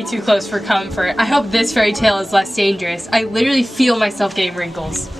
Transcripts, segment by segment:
too close for comfort. I hope this fairy tale is less dangerous. I literally feel myself getting wrinkles.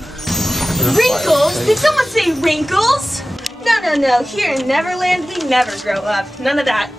Wrinkles? Did someone say wrinkles? No, no, no. Here in Neverland, we never grow up. None of that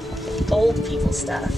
old people stuff.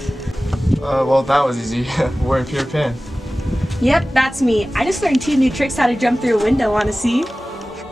Uh, well, that was easy. Wearing Peter Pan. Yep, that's me. I just learned two new tricks how to jump through a window, wanna see?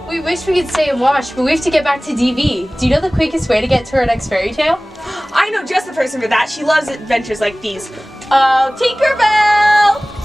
We wish we could stay and watch, but we have to get back to DV. Do you know the quickest way to get to our next fairy tale? I know just the person for that. She loves adventures like these. Oh, Tinkerbell!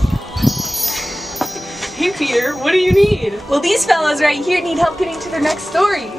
Hey Peter, what do you need? Well, these fellows right here need help getting to their next story.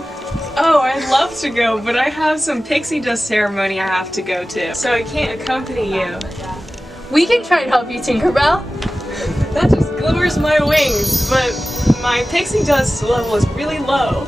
Oh, I'd love to go, but I have some pixie dust ceremony I have to go to, so I can't accompany you. We can try and help you, Tinkerbell. That just glimmers my wings, but my pixie dust level is really low.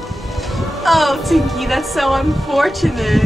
Oh, Tinky, that's so unfortunate.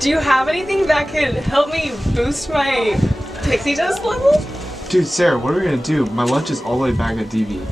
Do you have anything that could help me boost my pixie dust level? Dude, Sarah, what are we gonna do? My lunch is all the way back at DV.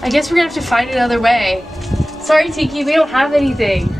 I guess we're gonna have to find another way. Sorry, Tiki, we don't have anything.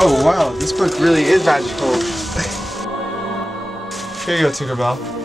Oh wow, this book really is magical. Here you go, Tinkerbell.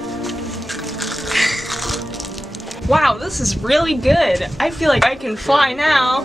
Wow, this is really good. I feel like I can fly now.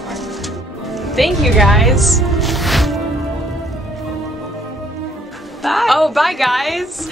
Thank you guys. Bye. Oh, bye guys.